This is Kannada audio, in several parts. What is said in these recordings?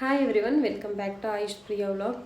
Hi everyone welcome back to Ayush Priya vlog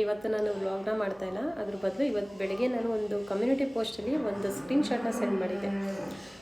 ಇವತ್ತು ನಾನು ವ್ಲಾಗ್ನ ಮಾಡ್ತಾ ಇಲ್ಲ. ಅದ್ರ ಬದಲು ಇವತ್ತು ಬೆಳಗ್ಗೆ ನಾನು ಒಂದು ಕಮ್ಯುನಿಟಿ ಪೋಸ್ಟಲ್ಲಿ ಒಂದು ಸ್ಕ್ರೀನ್ ಶಾಟ್ನ ಸೆಂಡ್ ಮಾಡಿದ್ದೆ.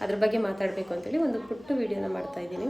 ಅದ್ರ ಬಗ್ಗೆ ಮಾತಾಡಬೇಕು ಅಂತೇಳಿ ಒಂದು ಪುಟ್ಟ ವೀಡಿಯೋನ ಮಾಡ್ತಾ ಇದ್ದೀನಿ.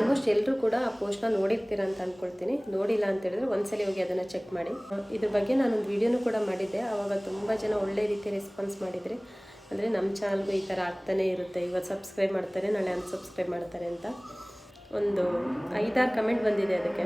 ಆಲ್ಮೋಸ್ಟ್ ಎಲ್ಲರೂ ಕೂಡ ಆ ಪೋಸ್ಟ್ನ ನೋಡಿರ್ತೀರ ಅಂತ ಅಂದ್ಕೊಳ್ತೀನಿ ನೋಡಿಲ್ಲ ಅಂತ ಹೇಳಿದ್ರೆ ಒಂದ್ಸಲಿ ಹೋಗಿ ಅದನ್ನು ಚೆಕ್ ಮಾಡಿ. ಇದ್ರ ಬಗ್ಗೆ ನಾನೊಂದು ವೀಡಿಯೋನೂ ಕೂಡ ಮಾಡಿದ್ದೆ. ಆವಾಗ ತುಂಬ ಜನ ಒಳ್ಳೆ ರೀತಿ ರೆಸ್ಪಾನ್ಸ್ ಮಾಡಿದರೆ, ಅಂದರೆ ನಮ್ಮ ಚಾನಲ್ಗೂ ಈ ಥರ ಆಗ್ತಾನೆ ಇರುತ್ತೆ. ಇವತ್ತು ಸಬ್ಸ್ಕ್ರೈಬ್ ಮಾಡ್ತಾರೆ, ನಾಳೆ ಅನ್ಸಬ್ಸ್ಕ್ರೈಬ್ ಮಾಡ್ತಾರೆ ಅಂತ. ಒಂದು ಐದಾರು ಕಮೆಂಟ್ ಬಂದಿದೆ ಅದಕ್ಕೆ.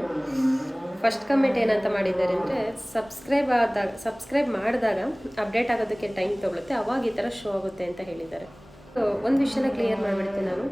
ಫಸ್ಟ್ ಕಮೆಂಟ್ ಏನಂತ ಮಾಡಿದ್ದಾರೆ ಅಂದರೆ ಸಬ್ಸ್ಕ್ರೈಬ್ ಆದಾಗ ಸಬ್ಸ್ಕ್ರೈಬ್ ಮಾಡಿದಾಗ ಅಪ್ಡೇಟ್ ಆಗೋದಕ್ಕೆ ಟೈಮ್ ತೊಗೊಳುತ್ತೆ, ಅವಾಗ ಈ ಥರ ಶೋ ಆಗುತ್ತೆ ಅಂತ ಹೇಳಿದ್ದಾರೆ. ಒಂದು ವಿಷಯನ ಕ್ಲಿಯರ್ ಮಾಡಿಬಿಡ್ತೀನಿ ನಾನು.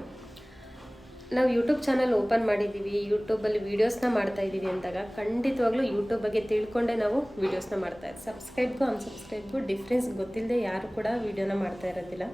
ನಾವು ಯೂಟ್ಯೂಬ್ ಚಾನಲ್ ಓಪನ್ ಮಾಡಿದ್ದೀವಿ ಯೂಟ್ಯೂಬಲ್ಲಿ ವೀಡಿಯೋಸ್ನ ಮಾಡ್ತಾ ಇದ್ದೀವಿ ಅಂದಾಗ ಖಂಡಿತವಾಗ್ಲೂ ಯೂಟ್ಯೂಬ್ ಬಗ್ಗೆ ತಿಳ್ಕೊಂಡೇ ನಾವು ವೀಡಿಯೋಸ್ನ ಮಾಡ್ತಾ ಇದ್ದೀವಿ ಸಬ್ಸ್ಕ್ರೈಬ್ಗೂ ಅನ್ಸಬ್ಸ್ಕ್ರೈಬ್ಗೂ ಡಿಫ್ರೆನ್ಸ್ ಗೊತ್ತಿಲ್ಲದೆ ಯಾರು ಕೂಡ ವೀಡಿಯೋನ ಮಾಡ್ತಾ ಇರೋದಿಲ್ಲ.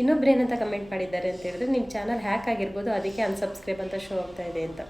ಇನ್ನೊಬ್ರು ಏನಂತ ಕಮೆಂಟ್ ಮಾಡಿದ್ದಾರೆ ಅಂತ ಹೇಳಿದ್ರೆ ನಿಮ್ಮ ಚಾನಲ್ ಹ್ಯಾಕ್ ಆಗಿರ್ಬೋದು, ಅದಕ್ಕೆ ಅನ್ಸಬ್ಸ್ಕ್ರೈಬ್ ಅಂತ ಶೋ ಆಗ್ತಾ ಇದೆ ಅಂತ.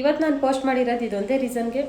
ಇವತ್ತು ನಾನು ಪೋಸ್ಟ್ ಮಾಡಿರೋದು ಇದೊಂದೇ ರೀಸನ್ಗೆ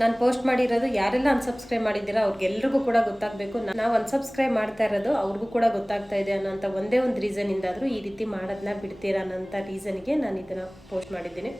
ನಾನು ಪೋಸ್ಟ್ ಮಾಡಿರೋದು ಯಾರೆಲ್ಲ ಅನ್ಸಬ್ಸ್ಕ್ರೈಬ್ ಮಾಡಿದ್ದೀರಾ, ಅವ್ರಿಗೆಲ್ರಿಗೂ ಕೂಡ ಗೊತ್ತಾಗಬೇಕು. ನಾವು ಅನ್ಸಬ್ಸ್ಕ್ರೈಬ್ ಮಾಡ್ತಾ ಇರೋದು ಅವ್ರಿಗೂ ಕೂಡ ಗೊತ್ತಾಗ್ತಾ ಇದೆ ಅನ್ನೋಂಥ ಒಂದೇ ಒಂದು ರೀಸನಿಂದಾದರೂ ಈ ರೀತಿ ಮಾಡೋದನ್ನ ಬಿಡ್ತೀರಾ ಅನ್ನೋಂಥ ರೀಸನ್ಗೆ ನಾನು ಇದನ್ನು ಪೋಸ್ಟ್ ಮಾಡಿದ್ದೀನಿ.